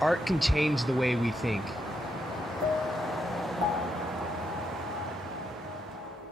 art can change the way we think.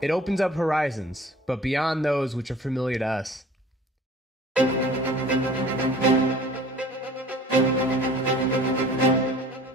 It opens up horizons, but beyond those which are familiar to us.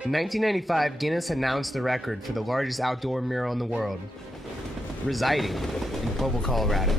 In 1995, Guinness announced the record for the largest outdoor mural in the world, residing in Pueblo, Colorado.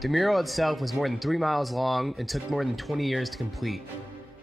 The mural itself was more than three miles long and took more than 20 years to complete.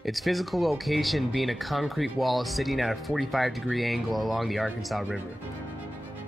Its physical location being a concrete wall sitting at a 45 degree angle along the Arkansas River.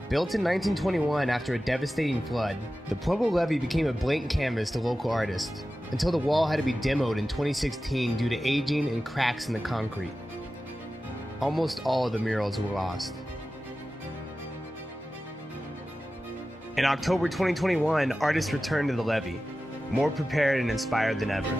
Built in 1921 after a devastating flood, the Pueblo levee became a blank canvas to local artists, until the wall had to be demoed in 2016 due to aging and cracks in the concrete. Almost all of the murals were lost. In October 2021, artists returned to the levee, more prepared and inspired than ever.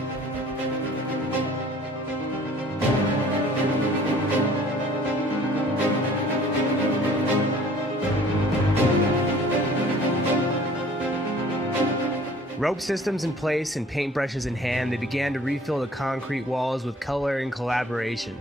Rope systems in place and paintbrushes in hand, they began to refill the concrete walls with color and collaboration.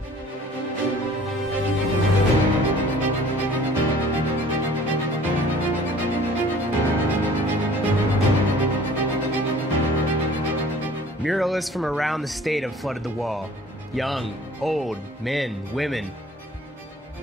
Muralists from around the state have flooded the wall young, old, men, women,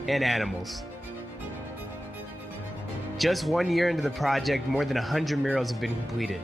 and animals. Just one year into the project, more than 100 murals have been completed,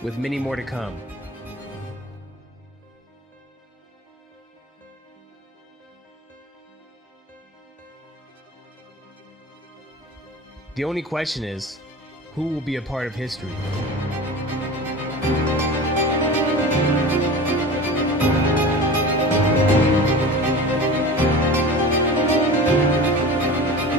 with many more to come. The only question is who will be a part of history?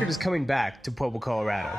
Record is coming back to Pueblo, Colorado.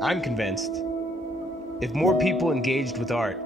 I'm convinced if more people engaged with art,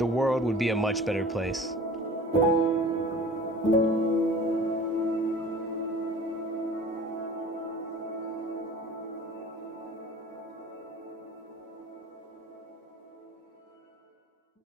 the world would be a much better place.